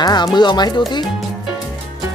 อ่าเอามือออกมาให้ดูสิ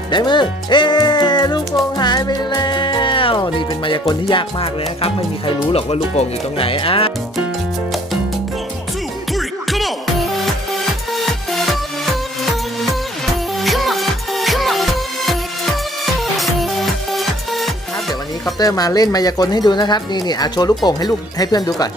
ได้มือ เอ๊ะลูกโป่งหายไปแล้ว นี่เป็นมายากลที่ยากมากเลยนะครับ ไม่มีใครรู้หรอกว่าลูกโป่งอยู่ตรงไหนอะ One, two, three, come on! Come on, come on. ครับเดี๋ยววันนี้คอปเตอร์มาเล่นมายากลให้ดูนะครับ นี่นี่อะโชว์ลูกโป่งให้ลูกให้เพื่อนดูก่อน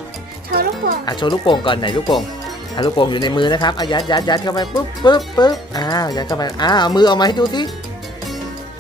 โชว์ลูกโป่งอะโชว์ลูกโป่งก่อนไหนลูกโป่งอะ ลูกโป่งอยู่ในมือนะครับอะยัดยัดยัดเข้าไปปุ๊บปุ๊บปุ๊บอ้าวยัดเข้าไปอ้าวมือออกมาให้ดูสิ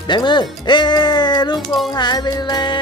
ได้มือ เอ๊ะลูกโป่งหายไปแล้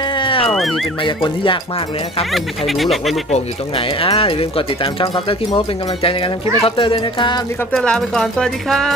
วนี่เป็นมายากลที่ยากมากเลยนะครับไม่มีใครรู้หรอกว่าลูกโป่งอยู่ตรงไหนอ่าอย่าลืมกดติดตามช่องคอปเตอร์คิโมเป็นกำลังใจในการทำคลิปให้คอปเตอร์ด้วยนะครับนี่คอปเตอร์ลาไปก่อนสวัสดีครั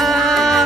บ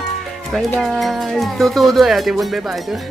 บ๊ายบายตู้ๆด้วยอะเจวุนบ๊ายบายด้วย